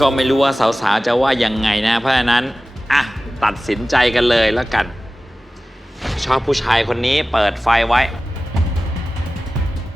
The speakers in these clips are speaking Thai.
ก็ไม่รู้ว่าสาวๆจะว่ายังไงนะ เพราะฉะนั้นอะตัดสินใจกันเลยแล้วกัน ชอบผู้ชายคนนี้เปิดไฟไว้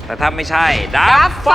แต่ถ้าไม่ใช่ดับไฟ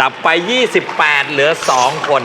ดับไป 28 เหลือ 2 คน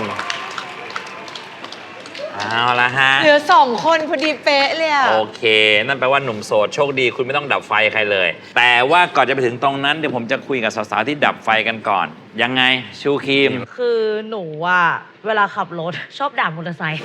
เอาละฮะ เหลือสองคนพอดีเป๊ะเลยอะโอเค นั่นแปลว่าหนุ่มโสดโชคดีคุณไม่ต้องดับไฟใครเลย แต่ว่าก่อนจะไปถึงตรงนั้นเดี๋ยวผมจะคุยกับสาวๆที่ดับไฟกันก่อน ยังไงชูครีม คือหนูอะเวลาขับรถชอบด่ามอเตอร์ไซค์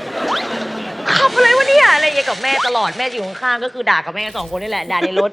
ขับอะไรวะเนี่ยอะไรอย่างเงี้ยกับแม่ตลอดแม่อยู่ข้างๆก็คือด่ากับแม่สองคนนี่แหละด่าในรถ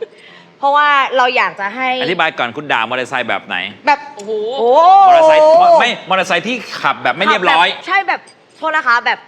เพราะว่าเราอยากจะให้อธิบายก่อนคุณด่ามอเตอร์ไซค์แบบไหน แบบโอ้โหโอ้มอเตอร์ไซค์ไม่มอเตอร์ไซค์ที่ขับแบบไม่เรียบร้อย ขัแบบใช่แบบโทษนะคะแบบ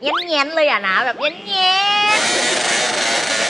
เงี้ยนๆเลยอะนะแบบเงี้ยน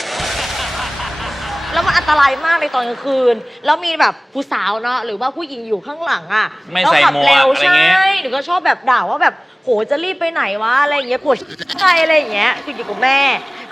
แล้วมันอันตรายมากในตอนกลางคืน แล้วมีแบบผู้สาวเนาะหรือว่าผู้หญิงอยู่ข้างหลังอะไม่ใส่แล้วขับหมวกเร็วอะไรเงี้ยใช่หนูก็ชอบแบบด่าว่าแบบโหจะรีบไปไหนวะอะไรอย่างเงี้ยปวดใจอะไรอย่างเงี้ยคืออยู่กับแม่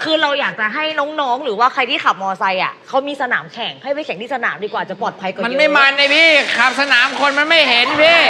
คือเราอยากจะให้น้องๆ หรือว่าใครที่ขับมอไซค์อะเขามีสนามแข่งให้ไปแข่งที่สนามดีกว่าจะปลอดภัยกว่าเยอะมันไม่มันไอพี่ขับสนามคนมันไม่เห็นพี่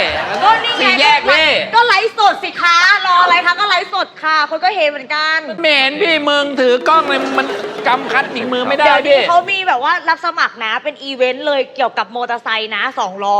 ก็นี่ไงสี่แยกพี่ก็ไลฟ์สดสิคะรออะไรคะก็ไลฟ์สดค่ะ คนก็เฮเหมือนกันไม่เห็นพี่มึงถือกล้องเลยมันกำคัดอีกมือไม่ได้เดี๋ยวนี้พี่ เขามี แบบว่ารับสมัครนะเป็นอีเวนต์เลยเกี่ยวกับมอเตอร์ไซค์นะสองล้อ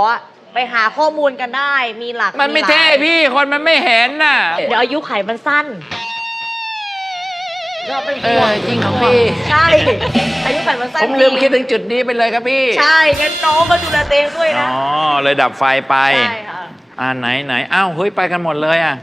ไปหาข้อมูลกันได้มีหลักมันไม่หลายเท่พี่คนมันไม่เห็นน่ะ เดี๋ยวอายุไขมันสั้นก็เป็นเอห่วองจริงของพี่ ใช่อายุไขมันสั้นผมลืมคิดถึงจุดนี้ไปเลยครับพี่ ใช่งั้นน้องก็ดูแลเตวเองด้วยอ๋นะอเลยดับไฟไป ใช่ค่ะอ่าไหนไหนอ้าวเฮ้ยไปกันหมดเลยอะ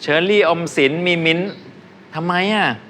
เชอร์รี่อมสินมีมิ้นท์ทำไมอะไม่ชอบ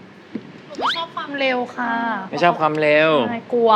ความเร็วค่ะไม่ชอบความเร็ว ใช่กลัว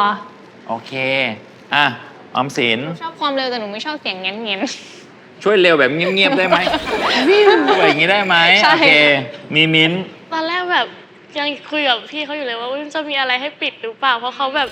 โอเค อะ ออมสิน ชอบความเร็วแต่หนูไม่ชอบเสียงเงี้ยเงี้ย ช่วยเร็วแบบเงียบๆได้ไหมวิวแบบอย่างนี้ได้ไหมใช่ โอเค มีมิ้นท์ ตอนแรกแบบยังคุยกับพี่เขาอยู่เลยว่าอุ๊ยจะมีอะไรให้ปิดหรือเปล่า เพราะเขาแบบ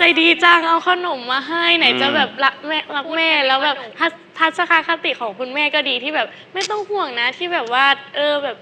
ใจดีจังเอาขนมมาให้ไหนจะแบบรักแม่รักแม่แล้วแบบทัศทัศนคติของคุณแม่ก็ดีที่แบบ ไม่ต้องห่วงนะที่แบบว่า เออแบบ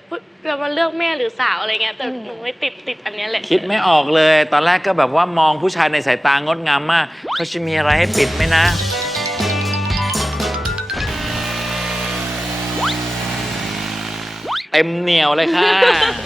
จะมาเลือกแม่หรือสาวอะไรเงี้ยแต่หนูไม่ติดติดอันเนี้ยแหละ คิดไม่ออกเลย ตอนแรกก็แบบว่ามองผู้ชายในสายตางดงามมากเขาจะมีอะไรให้ปิดไหมนะ ต็มเหนียวเลยค่ะ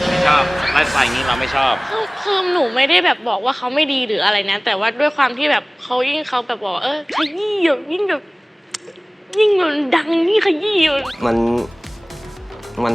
ไม่ชอบไลฟ์สไตล์อย่างนี้เราไม่ชอบ คือคือหนูไม่ได้แบบบอกว่าเขาไม่ดีหรืออะไรนะ แต่ว่าด้วยความที่แบบเขายิ่งเขาแบบบอกว่าเออขยี้แบบยิ่งแบบยิ่งแบบดังยิ่งขยี้แบบมันมัน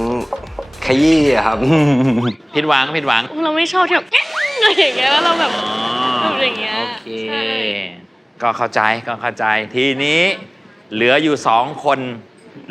ขยี้อะครับ ผิดหวังผิดหวังเราไม่ชอบที่แบบ อะไรอย่างเงี้ยแล้วเราแบบ อ๋อแบบอย่างเงี้ยโอเค ใช่ ก็เข้าใจก็เข้าใจทีนี้ เหลืออยู่สองคน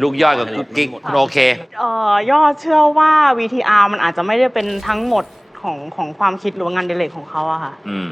ลูกยอดกับกุ๊กกิ๊กโอเค เอ่อยอดเชื่อว่า VTR มันอาจจะไม่ได้เป็นทั้งหมดของของความคิดหรือว่างานเดเรกของเขาอะค่ะ อืม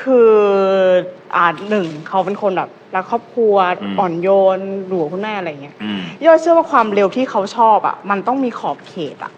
คืออ่าหนึ่งเขาเป็นคนแบบรักครอบครัวอืม อ่อนโยนหลูคุณแม่อะไรเงี้ยอืมยอดเชื่อว่าความเร็วที่เขาชอบอะมันต้องมีขอบเขตอะ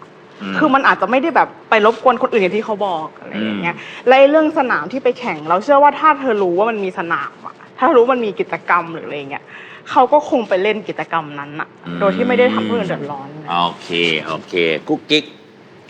ม คือมันอาจจะไม่ได้แบบไปรบกวนคนอื่นอย่างที่เขาบอกอะไรอย่างเงี้ยอืมและไอ้เรื่องสนามที่ไปแข่ง เราเชื่อว่าถ้าเธอรู้ว่ามันมีสนามอะถ้ารู้มันมีกิจกรรมหรืออะไรเงี้ย เขาก็คงไปเล่นกิจกรรมนั้นอะโดยที่ไม่ได้ทำให้คนอื่นเดือดร้อน โอเค โอเค กุ๊กกิ๊ก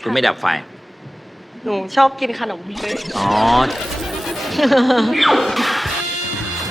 คุณไม่ดับไฟ หนูชอบกินขนมเลยอ๋อ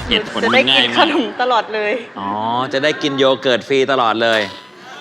เหตุผลจะมัได้นง่ากิยนขมากนมตลอดเลย อ๋อ จะได้กินโยเกิร์ตฟรีตลอดเลย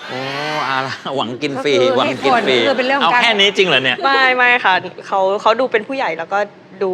โอ้อาละหวังกินฟรี ก็คือหวังกินฟรี เหตุผลคือเป็นเรื่องของเอาการ แค่นี้จริงเหรอเนี่ย ไม่ไม่ค่ะเขาเขาดูเป็นผู้ใหญ่แล้วก็ดู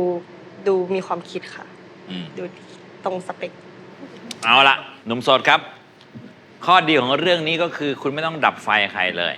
ดูมีความคิดค่ะ อืม ดูตรงสเปค เอาละ หนุ่มโสดครับ ข้อดีของเรื่องนี้ก็คือคุณไม่ต้องดับไฟใครเลย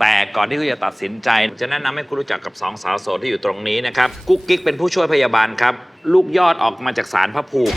แต่ก่อนที่คุณจะตัดสินใจจะแนะนำให้คุณรู้จักกับสองสาวโสดที่อยู่ตรงนี้นะครับ กุ๊กกิ๊กเป็นผู้ช่วยพยาบาลครับ ลูกยอดออกมาจากสารพระภูมิ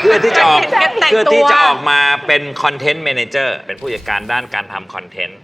เพื่อที่จะออกแต่งตัว เพื่อที่จะออกมาเป็นคอนเทนต์ a ม a เจอร์เป็นผู้จัดการด้านการทำคอนเทนต์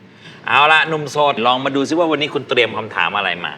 เอาละหนุ่มโสดลองมาดูซิว่าวันนี้คุณเตรียมคำถามอะไรมา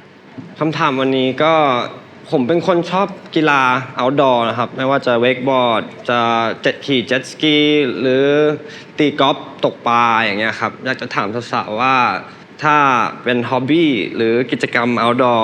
คำถามวันนี้ก็ ผมเป็นคนชอบกีฬา outdoor นะครับ ไม่ว่าจะเวกบอร์ด จะเจ็ตขี่เจ็ตสกี หรือตีกอล์ฟตกปลาอย่างเงี้ยครับ อยากจะถามสาวๆว่าถ้าเป็นฮ็อบบี้หรือกิจกรรม outdoor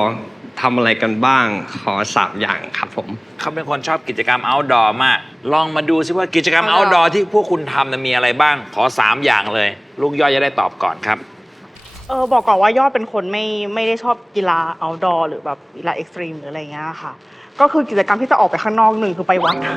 ทำอะไรกันบ้างขอสามอย่างครับผม เขาเป็นคนชอบกิจกรรม outdoor มาก ลองมาดูซิว่ากิจกรรม outdoor ที่พวกคุณทำน่ะมีอะไรบ้าง ขอ 3 อย่างเลย ลูกย่อยจะได้ตอบก่อนครับ เออบอกก่อนว่ายอดเป็นคนไม่ไม่ได้ชอบกีฬา outdoor หรือแบบกีฬาเอ็กซ์ตรีมหรืออะไรเงี้ยค่ะ ก็คือกิจกรรมที่จะออกไปข้างนอกหนึ่งคือไปวัด ครับ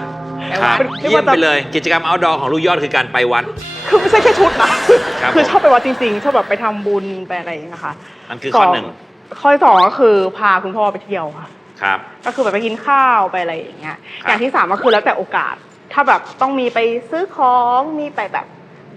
เป็นไม่เยี่ยว่ามจะไปเลย กิจกรรม outdoor ของลูกยอดคือการไปวัด คือไม่ใช่แค่ชุดนะ ครับคือผมชอบไปวัดจริงๆ ชอบแบบไปทำบุญไปอะไรอย่างเงี้ยค่ะนั่นคือข้อหนึ่ง ข้อที่สองก็คือพาคุณพ่อไปเที่ยวค่ะ ครับ ก็คือแบบไปกินข้าวไปอะไรอย่างเงี้ย ครับ อย่างที่สามก็คือแล้วแต่โอกาส ถ้าแบบต้องมีไปซื้อของ มีไปแบบ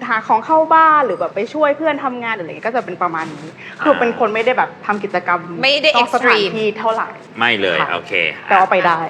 หาของเข้าบ้านหรือแบบไปช่วยเพื่อนทำงานหรืออะไรเงี้ยก็จะเป็นประมาณนี้คือเป็นคนไม่ได้แบบทำกิจกรรมไม่ได้นอกสถาน extreme ที่เท่าไหร่ไม่เลยค่ะโอเคแต่ว่าไปได้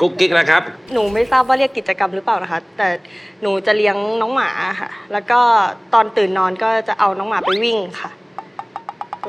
กุ๊กกิ๊กนะครับ หนูไม่ทราบว่าเรียกกิจกรรมหรือเปล่านะคะ แต่หนูจะเลี้ยงน้องหมาค่ะ แล้วก็ตอนตื่นนอนก็จะเอาน้องหมาไปวิ่งค่ะ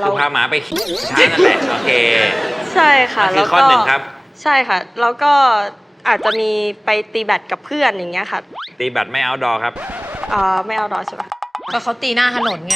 คือพาหมาไปขี่ช้างนั่นแหละโอเค ใช่ค่ะนั่นคือแล้วข้อก็หนึ่งครับ ใช่ค่ะ แล้วก็อาจจะมีไปตีแบดกับเพื่อนอย่างเงี้ยค่ะ ตีแบตไม่ outdoor ครับ อ่าไม่เอาดอใช่ปะก็เขาตีหน้าถนนไง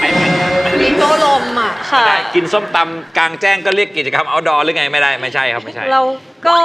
ไม่ไม่ไม่ตีโต้ลมอะค่ะ ได้กินส้มตำกลางแจ้งก็เรียกกิจกรรม outdoor หรือไงไม่ได้ไม่ใช่ครับไม่ใช่ เราก็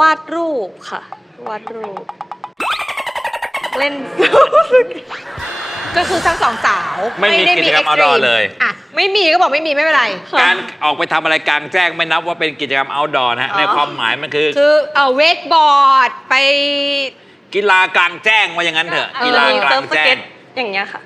วาดรูปค่ะ วาดรูป เล่น ก็คือทั้งสองสาวไม่มีด้ กิจกรรม extreme outdoor เลย อะไม่มีก็บอกไม่มีไม่เป็นไร การออกไปทำอะไรกลางแจ้งไม่นับว่าเป็นกิจกรรม outdoor นะฮะอ๋อในความหมายมันคือ คือเอาเวกบอร์ดไป กีฬากลางแจ้งว่าอย่างนั้นเถอะ เออ กีฬากลาเซิร์งฟสแจ้เก็งตอย่างเงี้ยค่ะ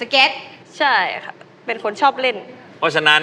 สเก็ต ใช่ค่ะ เป็นคนชอบเล่น เพราะฉะนั้น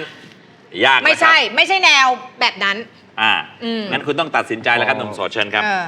ยากนะครับไม่ใช่ไม่ใช่แนวแบบนั้น อ่าอืม งั้นคุณต้องตัดสินใจแล้วครับหนุ่มโสดเชิญครับ เออ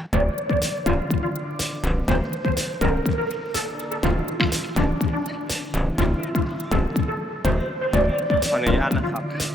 ขออนุญาตนะครับ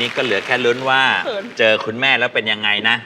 นี้ก็เหลือแค่ลุ้นว่า เขิน เจอคุณแม่แล้วเป็นยังไงนะ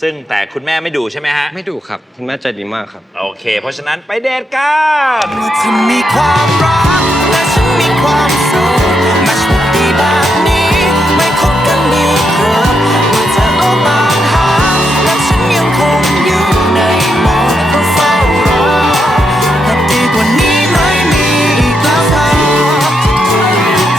ซึ่งแต่คุณแม่ไม่ดูใช่ไหมฮะ ไม่ดุครับ คุณแม่ใจดีมากครับ โอเค เพราะฉะนั้นไปเดทกัน เมื่อเธอมีความรักและฉันมีความ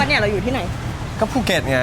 ปะเนี่ยเราอยู่ที่ไหน ก็ภูเก็ตไง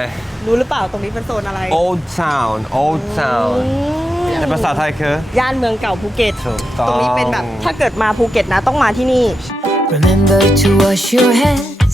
รู้หรือเปล่าตรงนี้เป็นโซนอะไร Old Town Old Town ในภาษาไทยคือ ย่านเมืองเก่าภูเก็ตถูกต้อง ตรงนี้เป็นแบบถ้าเกิดมาภูเก็ตนะต้องมาที่นี่ Remember to wash your hands.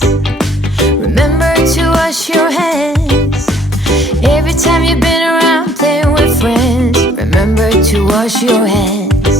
Remember to wash your hands. Every time you've been around playing with friends. Remember to wash your hands.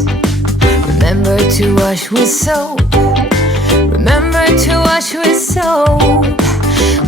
Remember to wash with soap. Remember to wash with soap.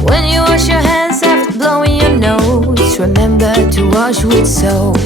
When you wash your hands after blowing your nose, remember to wash with soap.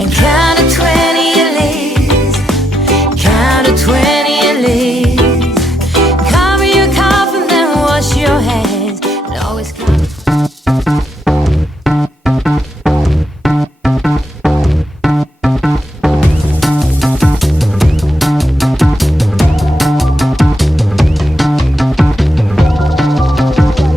And count to 20 at least. Count to 20 at least.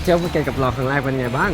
มาเที่ยวภูเก็ตกับเราครั้งแรกเป็นไงบ้าง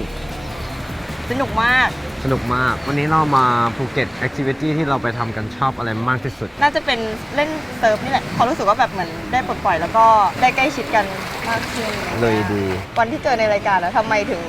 สนุกมาก สนุกมาก วันนี้เรามาภูเก็ตแอคทิวิตี้ที่เราไปทำกันชอบอะไรมากที่สุด น่าจะเป็นเล่นเซิร์ฟนี่แหละเขารู้สึกว่าแบบเหมือนได้ปลดปล่อย แล้วก็ได้ใกล้ชิดกันมากขึ้นเลยดีวันที่เจอในรายการแล้วทำไมถึง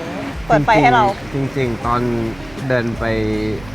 เปิดไฟให้เรา จริงๆจริง ๆ ตอนเดินไป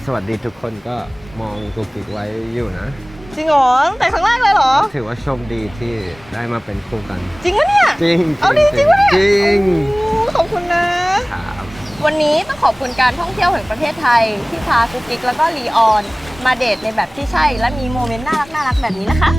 สวัสดีทุกคนก็มองกุกกิกไว้อยู่นะ จริงเหรอตั้งแต่ครั้งแรกเลยเหรอ ถือว่าโชคดีที่ได้มาเป็นคู่กัน จริงปะเนี่ย จริงเอาดีจริงปะเนี่ย จริงโอ้ขอบคุณนะ ครับวันนี้ต้องขอบคุณการท่องเที่ยวแห่งประเทศไทย ที่พากุ๊กกิ๊กแล้วก็ลีออน มาเดทในแบบที่ใช่และมีโมเมนต์น่ารักน่ารักๆแบบนี้นะคะ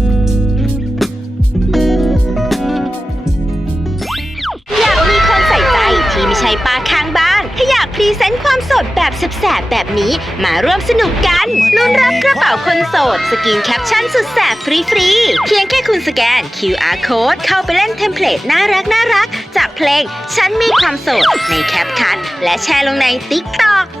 มาร่วมสนุกกันลุ้นรับกระเป๋าคนโสด สกินแคปชั่นสุดแสบฟรีๆ เพียงแค่คุณสแกน QR code เข้าไปเล่นเทมเพลตน่ารักน่ารัก จากเพลง ฉันมีความโสดในแคปคัทและแชร์ลงใน TikTok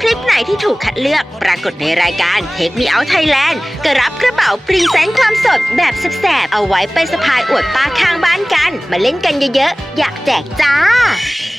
คลิปไหนที่ถูกคัดเลือกปรากฏในรายการ Take Me Out Thailand ก็รับกระเป๋าพรีเซนต์ความสดแบบแสบๆเอาไว้ไปสะพายอวดป้าข้างบ้านกัน มาเล่นกันเยอะๆ อยากแจกจ้า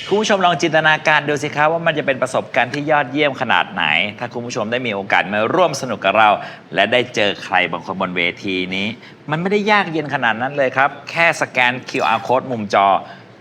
คุณผู้ชมลองจินตนาการดูสิครับว่ามันจะเป็นประสบการณ์ที่ยอดเยี่ยมขนาดไหน ถ้าคุณผู้ชมได้มีโอกาสมาร่วมสนุกกับเรา และได้เจอใครบางคนบนเวทีนี้ มันไม่ได้ยากเย็นขนาดนั้นเลยครับ แค่สแกน QR code มุมจอ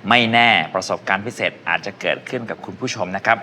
ไม่แน่ประสบการณ์พิเศษอาจจะเกิดขึ้นกับคุณผู้ชมนะครับ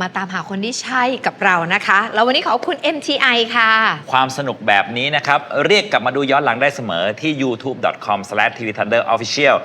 มาตามหาคนที่ใช่กับเรานะคะ แล้ววันนี้ขอบคุณ MTI ค่ะ ความสนุกแบบนี้นะครับ เรียกกลับมาดูย้อนหลังได้เสมอที่ youtube.com/tvthunderofficial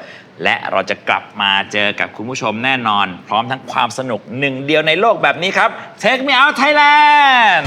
และเราจะกลับมาเจอกับคุณผู้ชมแน่นอน พร้อมทั้งความสนุกหนึ่งเดียวในโลกแบบนี้ครับ Take me out Thailand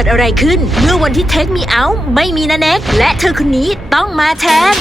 กิดอะไรขึ้น เมื่อวันที่เทคมีเอาไม่มีนาเน็ก และเธอคนนี้ต้องมาแทน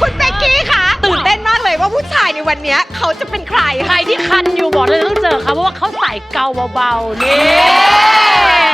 คุณเบกกี้คะตื่นเต้นมากเลยว่าผู้ชายในวันนี้เขาจะเป็นใครใครที่คันอยู่บอกเลยต้องเจอเขาเพราะว่าเขาใส่เกาเบาๆนี่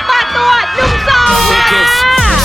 เปิดตัวหนุ่มโสด Tickets,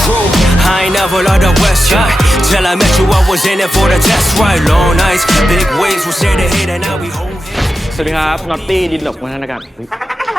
true. I ain't never loved the West side. Till I met you, I was in it for the test ride. Long nights, big waves, we'll say the hate, and now we hold hands. สวัสดีครับนอตตี้ดินหลกวัฒนการ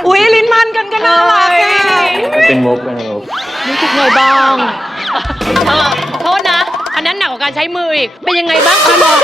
อุ้ยลิ้นมันกันก็น่ารักอะเป็นมุกเป็นมุกนี่คือเคยบ้างเออโทษนะ อันนั้นหนักกว่าการใช้มืออีก เป็นยังไงบ้างคะน้อง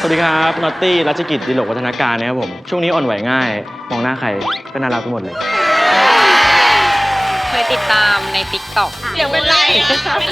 สวัสดีครับนอตตี้รัชกิจดินหลกวัฒนการนะครับผม ช่วงนี้อ่อนไหวง่าย มองหน้าใครก็น่ารักไปหมดเลยเคย ติดตามใน t ิ k t o k เดี๋ยวเป็นไร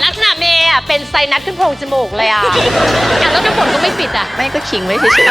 ลักษณะเมย์อะเป็นไซนัสขึ้นโพรงจมูกเลยอะอะแล้วน้ำฝนก็ไม่ปิดอะ ไม่ก็ขิงไว้เฉย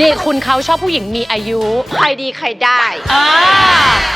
นี่คุณเขาชอบผู้หญิงมีอายุ ใครดีใครได้อ่า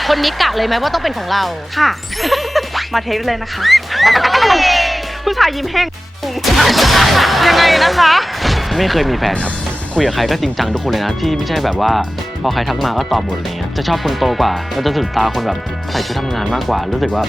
คนนี้กะเลยไหมว่าต้องเป็นของเรา ค่ะ มาเทสเลยนะคะ ผู้ชายยิ้มแห้ง ยังไงนะคะ ไม่เคยมีแฟนครับ คุยกับใครก็จริงจังทุกคนเลยนะ ที่ไม่ใช่แบบว่า พอใครทักมาก็ตอบหมดอะไรเงี้ยจะชอบคนโตกว่าเราจะสะดุดตาคนแบบใส่ชุดทำงานมากกว่า รู้สึกว่า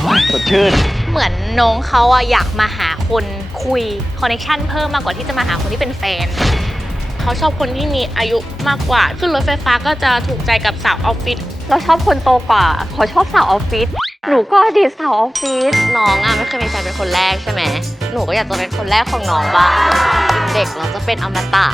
โอ๊ยสดชื่น เหมือนน้องเขาอะอยากมาหาคนคุยคอนเนคชันเพิ่มมากกว่าที่จะมาหาคนที่เป็นแฟน เขาชอบคนที่มีอายุมากกว่า ขึ้นรถไฟฟ้าก็จะถูกใจกับสาวออฟฟิศๆเราชอบคนโตกว่าเขาชอบสาวออฟฟิศ หนูก็อดีตสาวออฟฟิศ น้องอะไม่เคยมีแฟนเป็นคนแรกใช่ไหม หนูก็อยากจะเป็นคนแรกของน้องบ้าง เด็กเราจะเป็นอมตะ